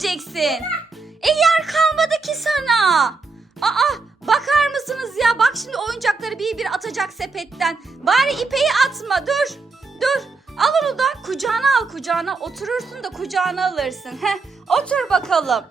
bineceksin? E yer kalmadı ki sana. Aa bakar mısınız ya? Bak şimdi oyuncakları bir bir atacak sepetten. Bari ipeyi atma dur. Dur. Al onu da kucağına al kucağına. Oturursun da kucağına alırsın. Heh, otur bakalım.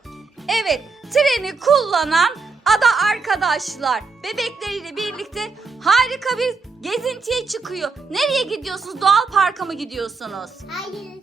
Evet treni kullanan ada arkadaşlar bebekleriyle birlikte harika bir gezintiye çıkıyor. Nereye gidiyorsunuz? Doğal parka mı gidiyorsunuz? Hayır.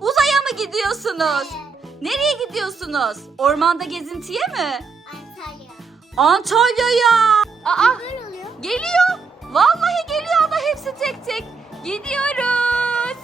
Uzaya mı gidiyorsunuz? Hayır. Nereye gidiyorsunuz? Ormanda gezintiye mi? Antalya. Antalya'ya. Aa Böyle oluyor. geliyor. Vallahi geliyor ama hepsi tek tek. Gidiyoruz.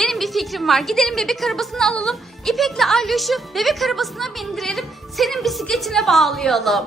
Benim bir fikrim var. Gidelim bebek arabasını alalım. İpek'le Alyoş'u bebek arabasına bindirelim. Senin bisikletine bağlayalım.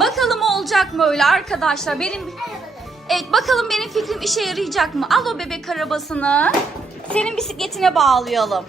Bakalım olacak mı öyle arkadaşlar? Benim. Evet bakalım benim fikrim işe yarayacak mı? Al o bebek arabasını. Senin bisikletine bağlayalım.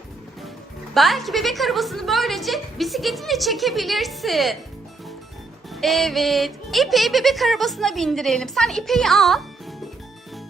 Belki bebek arabasını böylece bisikletinle çekebilirsin. Evet. İpeyi bebek arabasına bindirelim. Sen ipeyi al.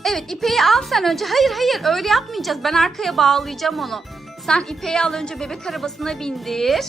Evet ipeyi al sen önce. Hayır hayır öyle yapmayacağız. Ben arkaya bağlayacağım onu. Sen ipeyi al önce bebek arabasına bindir.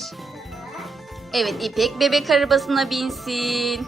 Evet İpek bebek arabasına binsin.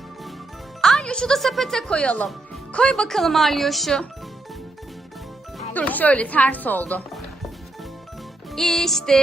Alyoş'u da sepete koyalım. Koy bakalım Alyoş'u. Dur şöyle ters oldu. İşte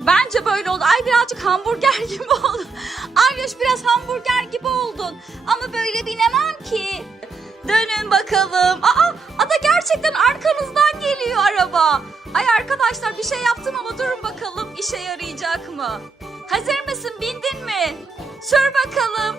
bence böyle oldu. Ay birazcık hamburger gibi oldu. Alyoş biraz hamburger gibi oldun. Ama böyle binemem ki. Dönün bakalım. Aa, ada gerçekten arkanızdan geliyor araba. Ay arkadaşlar bir şey yaptım ama durun bakalım işe yarayacak mı? Hazır mısın? Bindin mi? Sür bakalım.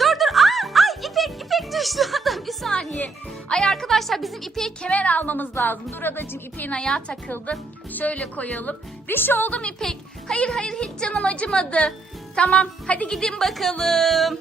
Dur dur. Aa, ay ipek ipek düştü adam bir saniye. Ay arkadaşlar bizim ipeği kemer almamız lazım. Dur adacığım ipeğin ayağı takıldı. Şöyle koyalım. Bir şey oldu mu ipek? Hayır hayır hiç canım acımadı. Tamam hadi gidin bakalım.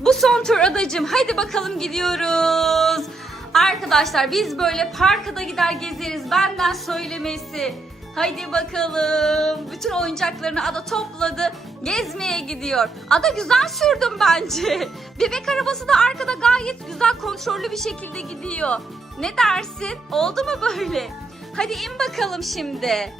Bu son tur adacığım. Hadi bakalım gidiyoruz. Arkadaşlar biz böyle parka da gider gezeriz. Benden söylemesi. Hadi bakalım. Bütün oyuncaklarını Ada topladı. Gezmeye gidiyor. Ada güzel sürdüm bence. Bebek arabası da arkada gayet güzel kontrollü bir şekilde gidiyor. Ne dersin? Oldu mu böyle? Hadi in bakalım şimdi.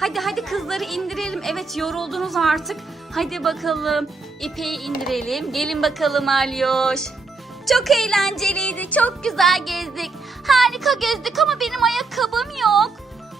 Hadi hadi kızları indirelim. Evet yoruldunuz artık. Hadi bakalım. İpeyi indirelim. Gelin bakalım Alyoş. Çok eğlenceliydi. Çok güzel gezdik. Harika gezdik ama benim ayakkabım yok.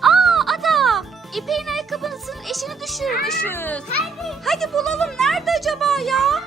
Aa Ada. İpeğin ayakkabısının eşini düşürmüşüz. Hadi bulalım. Nerede acaba ya?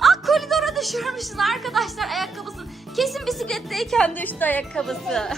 Aa koridora düşürmüşüz arkadaşlar ayakkabısını. Kesin bisikletteyken düştü ayakkabısı.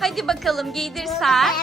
Hadi bakalım giydirsen.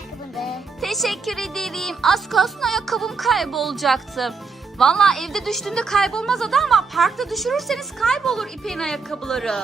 Teşekkür ederim. Az kalsın ayakkabım kaybolacaktı. Vallahi evde düştüğünde kaybolmaz adı ama parkta düşürürseniz kaybolur İpek'in ayakkabıları.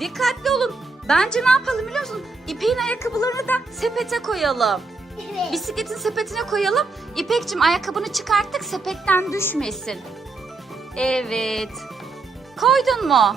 Dikkatli olun. Bence ne yapalım biliyor musun? İpek'in ayakkabılarını da sepete koyalım. Evet. Bisikletin sepetine koyalım. İpek'cim ayakkabını çıkarttık sepetten düşmesin. Evet. Koydun mu?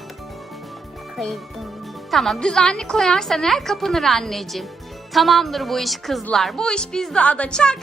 Koydum. Tamam düzenli koyarsan eğer kapanır anneciğim. Tamamdır bu iş kızlar. Bu iş bizde ada çak.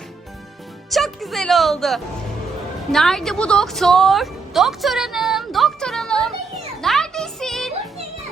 Çok güzel oldu. Nerede bu doktor? Doktor hanım, doktor hanım. Neredesin?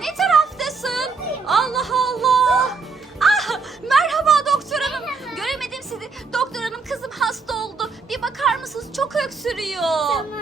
Ne taraftasın? Allah Allah. Ah, merhaba doktor hanım. Göremedim sizi. Doktor hanım kızım hasta oldu. Bir bakar mısınız? Çok öksürüyor. Tamam.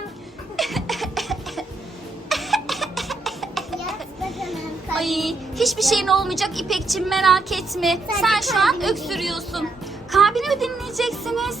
Ay hiçbir şeyin olmayacak İpekçim merak etme. Sen şu an öksürüyorsun. Kalbini mi dinleyeceksiniz?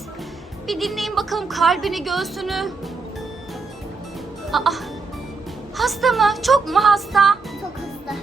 Bir dinleyin bakalım kalbini göğsünü. Aa, hasta mı? Çok mu hasta? Çok hızlı.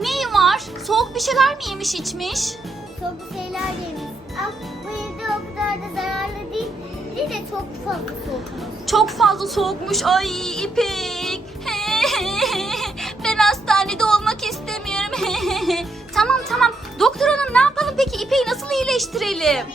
Neyi var? Soğuk bir şeyler mi yemiş içmiş? Çok şeyler yemiş. Ah, bu evde o kadar da zararlı değil. Bir de çok fazla soğukmuş. Çok fazla soğukmuş. Ay İpek. ben hastanede olmak istemiyorum. tamam tamam. Doktor hanım ne yapalım peki İpek'i nasıl iyileştirelim?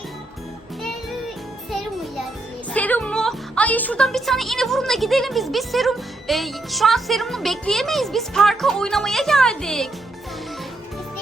Ee, Serum ilacıyla. Serum mu? Ay şuradan bir tane iğne vurun da gidelim biz. Biz serum, e, şu an serumunu bekleyemeyiz. Biz parka oynamaya geldik.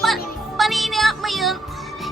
Ba- bana iğne yapmayın.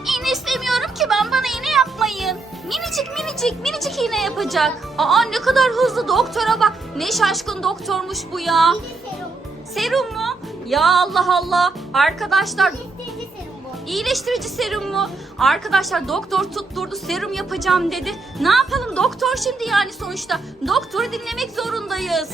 İğne istemiyorum ki ben bana iğne yapmayın. Minicik minicik minicik iğne yapacak. Aa ne kadar hızlı doktora bak. Ne şaşkın doktormuş bu ya. Bir de serum. Serum mu? Ya Allah Allah. Arkadaşlar İyileştirici serum bu. İyileştirici serum mu? Arkadaşlar doktor tutturdu serum yapacağım dedi. Ne yapalım doktor şimdi yani sonuçta. Doktoru dinlemek zorundayız.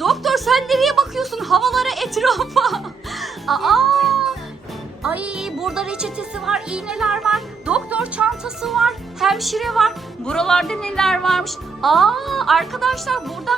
Doktor sen nereye bakıyorsun havalara etrafa? Aa! Ay burada reçetesi var, iğneler var, doktor çantası var, hemşire var. Buralarda neler varmış? Aa arkadaşlar burada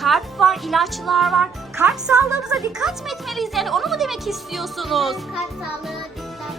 kalp var, ilaçlar var. Kalp sağlığımıza dikkat mi etmeliyiz yani onu mu demek istiyorsunuz? Kalp sağlığına dikkat.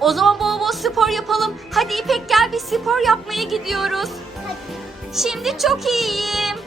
O zaman bol bol spor yapalım. Hadi İpek gel bir spor yapmaya gidiyoruz. Hadi. Şimdi çok iyiyim.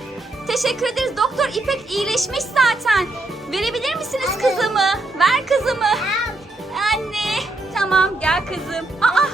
Teşekkür ederiz. Doktor İpek iyileşmiş zaten. Verebilir misiniz Evet. kızımı? Ver kızımı. Al. Anne. Tamam gel kızım. Aa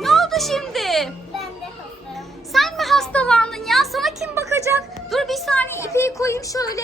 ne oldu şimdi? Ben de hastayım. Sen mi hastalandın ya? Sana kim bakacak? Dur bir saniye ipeyi koyayım şöyle.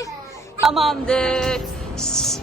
Tamamdır. Şş,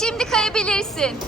Şimdi kayabilirsin.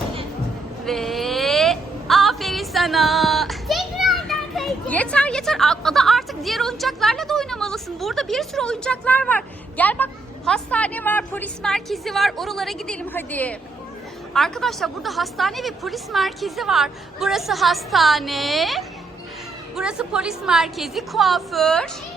Ve aferin sana. Tekrardan kayacağım. Yeter yeter. Ada artık diğer oyuncaklarla da oynamalısın. Burada bir sürü oyuncaklar var. Gel bak hastane var, polis merkezi var. Oralara gidelim hadi. Arkadaşlar burada hastane ve polis merkezi var. Burası hastane. Burası polis merkezi, kuaför.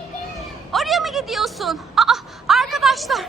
Oraya mı gidiyorsun? Aa, arkadaşlar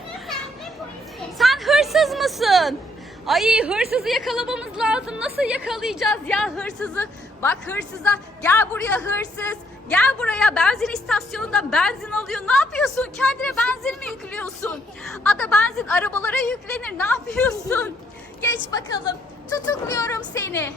sen hırsız mısın? Ay hırsızı yakalamamız lazım. Nasıl yakalayacağız ya hırsızı? Bak hırsıza. Gel buraya hırsız. Gel buraya benzin istasyonunda benzin alıyor. Ne yapıyorsun? Kendine benzin mi yüklüyorsun? Ada benzin arabalara yüklenir. Ne yapıyorsun? Geç bakalım. Tutukluyorum seni.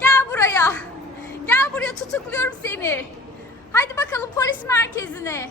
Gel buraya. Gel buraya tutukluyorum seni. Hadi bakalım polis merkezine.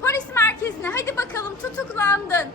Polis merkezine. Hadi bakalım tutuklandın.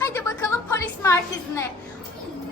Hadi bakalım polis merkezine.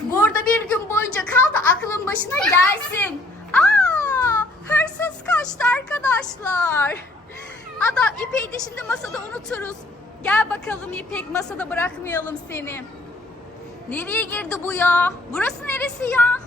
Burada bir gün boyunca kal da aklın başına gelsin. Aa, hırsız kaçtı arkadaşlar. Ada İpek'i de şimdi masada unuturuz. Gel bakalım İpek masada bırakmayalım seni. Nereye girdi bu ya? Burası neresi ya?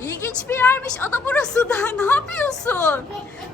İlginç bir yermiş ada burası da. Ne yapıyorsun?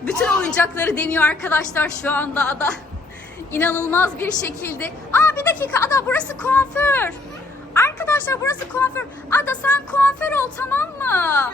Bütün oyuncakları deniyor arkadaşlar şu anda ada. İnanılmaz bir şekilde. Aa bir dakika ada burası kuaför. Arkadaşlar burası kuaför. Ada sen kuaför ol tamam mı?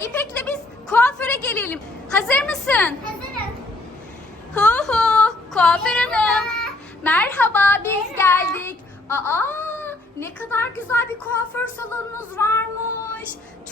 İpek'le biz kuaföre gelelim. Hazır mısın? Hazırım. Hu hu kuaför hanım. Merhaba biz geldik. Aa ne kadar güzel bir kuaför salonunuz varmış.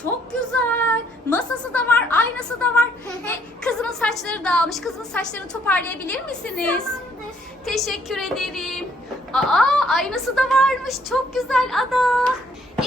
Çok güzel. Masası da var, aynası da var. Ve kızımın saçları dağılmış. Kızımın saçlarını toparlayabilir misiniz? Tamamdır. Teşekkür ederim. Aa aynası da varmış. Çok güzel ada.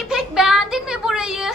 İpek beğendin mi burayı?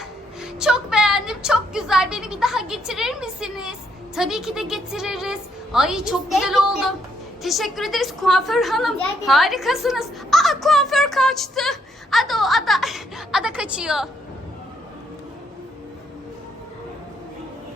Çok beğendim. Çok güzel. Beni bir daha getirir misiniz? Tabii ki de getiririz. Ay çok güzel oldu. Teşekkür ederiz kuaför hanım. Harikasınız. Aa kuaför kaçtı. Ada o ada. Ada kaçıyor.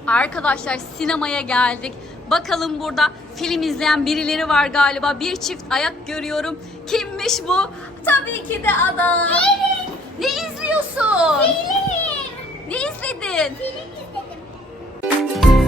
Arkadaşlar sinemaya geldik. Bakalım burada film izleyen birileri var galiba. Bir çift ayak görüyorum. Kimmiş bu? Tabii ki de adam. Film. Ne izliyorsun? Film. Ne izledin? Film izledim.